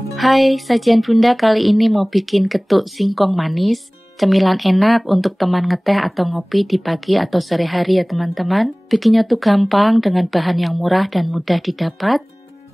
Hai, sajian Bunda kali ini mau bikin ketuk singkong manis. Cemilan enak untuk teman ngeteh atau ngopi di pagi atau sore hari ya teman-teman. Bikinnya tuh gampang dengan bahan yang murah dan mudah didapat.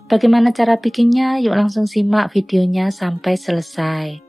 Bagaimana cara bikinnya? Yuk langsung simak videonya sampai selesai.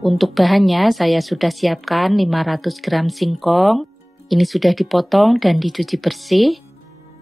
Untuk bahannya saya sudah siapkan 500 gram singkong. Ini sudah dipotong dan dicuci bersih.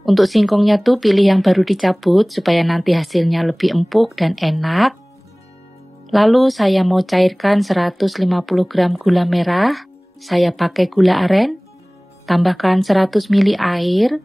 Untuk singkongnya tuh pilih yang baru dicabut supaya nanti hasilnya lebih empuk dan enak. Lalu saya mau cairkan 150 gram gula merah. Saya pakai gula aren. Tambahkan 100 ml air.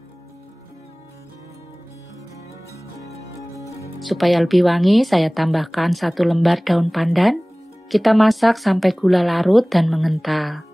Supaya lebih wangi, saya tambahkan satu lembar daun pandan. Kita masak sampai gula larut dan mengental.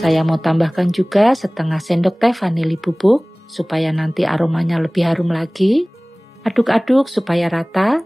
Saya mau tambahkan juga setengah sendok teh vanili bubuk supaya nanti aromanya lebih harum lagi. Aduk-aduk supaya rata.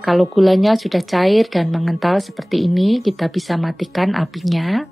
Kalau gulanya sudah cair dan mengental seperti ini, kita bisa matikan apinya.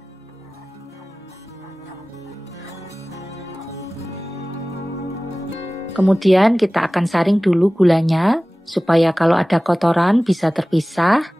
Kemudian kita akan saring dulu gulanya supaya kalau ada kotoran bisa terpisah.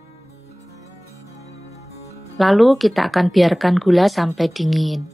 Lalu kita akan biarkan gula sampai dingin.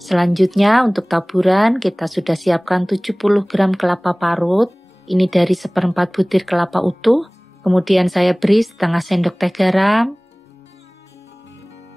Selanjutnya untuk taburan kita sudah siapkan 70 gram kelapa parut. Ini dari seperempat butir kelapa utuh. Kemudian saya beri setengah sendok teh garam.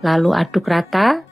Lalu aduk rata.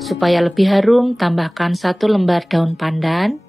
Supaya lebih harum, tambahkan satu lembar daun pandan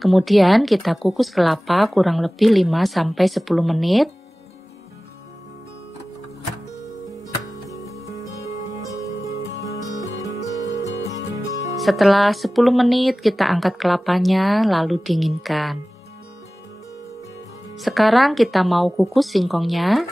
Kemudian kita kukus kelapa kurang lebih 5-10 menit. Setelah 10 menit kita angkat kelapanya lalu dinginkan. Sekarang kita mau kukus singkongnya.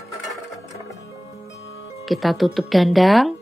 Kita tutup dandang.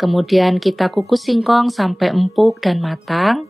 Kemudian kita kukus singkong sampai empuk dan matang.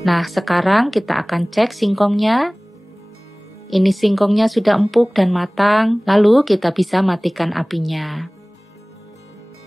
Nah, sekarang kita akan cek singkongnya. Ini singkongnya sudah empuk dan matang, lalu kita bisa matikan apinya.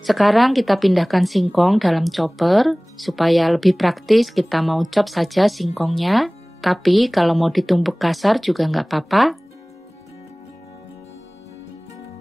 Sekarang kita pindahkan singkong dalam chopper, supaya lebih praktis kita mau chop saja singkongnya, tapi kalau mau ditumbuk kasar juga nggak apa-apa.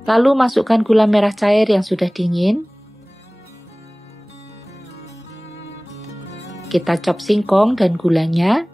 Lalu masukkan gula merah cair yang sudah dingin, Kita chop singkong dan gulanya.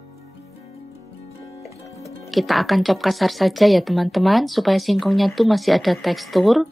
Kita akan chop kasar saja ya teman-teman, supaya singkongnya tuh masih ada tekstur.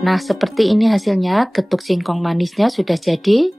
Nah, seperti ini hasilnya, getuk singkong manisnya sudah jadi.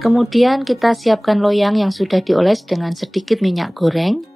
Kemudian kita siapkan loyang yang sudah dioles dengan sedikit minyak goreng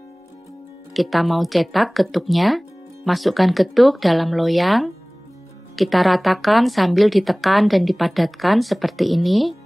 kita mau cetak getuknya, masukkan getuk dalam loyang, kita ratakan sambil ditekan dan dipadatkan seperti ini.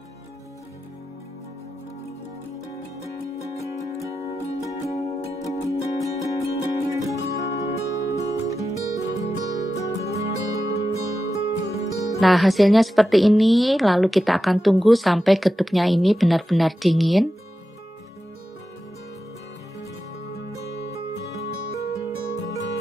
Nah, hasilnya seperti ini, lalu kita akan tunggu sampai getuknya ini benar-benar dingin.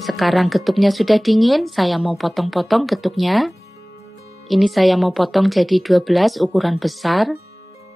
Sekarang getuknya sudah dingin, saya mau potong-potong getuknya. Ini saya mau potong jadi 12 ukuran besar.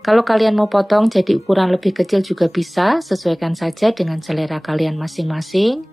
Kalau kalian mau potong jadi ukuran lebih kecil juga bisa, sesuaikan saja dengan selera kalian masing-masing.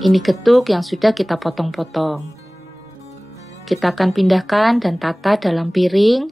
Ini getuk yang sudah kita potong-potong. Kita akan pindahkan dan tata dalam piring,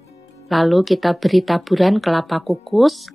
lalu kita beri taburan kelapa kukus.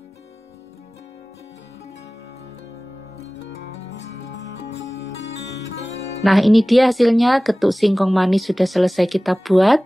Nah ini dia hasilnya, getuk singkong manis sudah selesai kita buat.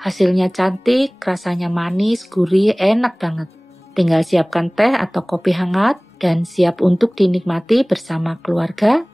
Hasilnya cantik, rasanya manis, gurih, enak banget. Tinggal siapkan teh atau kopi hangat dan siap untuk dinikmati bersama keluarga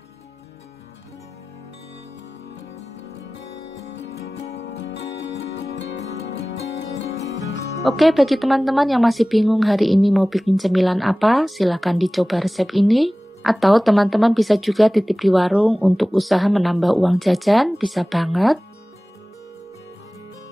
Oke, bagi teman-teman yang masih bingung hari ini mau bikin cemilan apa, silahkan dicoba resep ini. Atau teman-teman bisa juga titip di warung untuk usaha menambah uang jajan, bisa banget.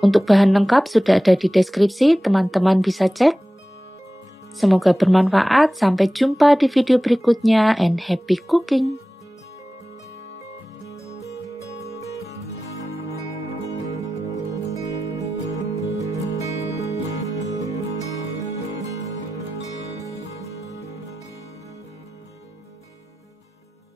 Untuk bahan lengkap sudah ada di deskripsi, teman-teman bisa cek. Semoga bermanfaat, sampai jumpa di video berikutnya and happy cooking!